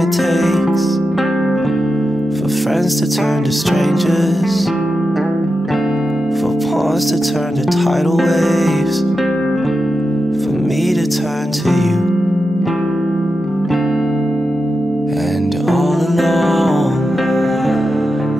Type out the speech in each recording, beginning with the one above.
it takes for friends to turn to strangers, for pawns to turn to tidal waves, for me to turn to you. And all along,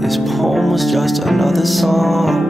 this poem was just another song,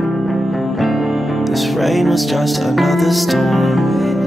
this rain was just another storm,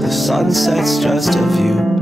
the sunset's just a view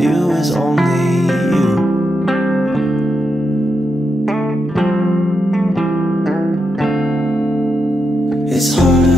view is only you. It's harder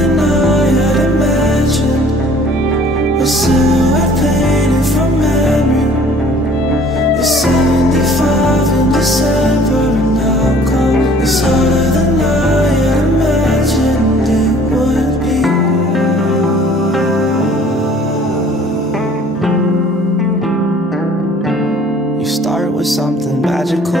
You start with something magical.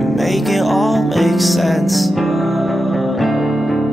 You make it all make sense.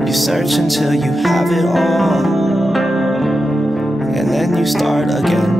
You search until you have it all. And then you start again.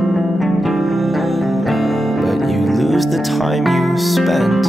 But you lose the time you spent.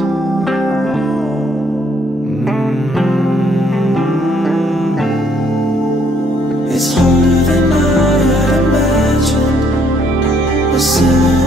Mm-hmm. It's harder than I had imagined. But still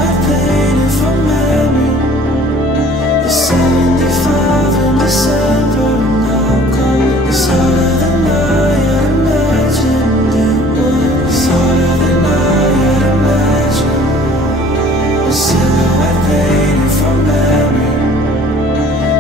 I dated from memory.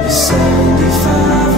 It's 75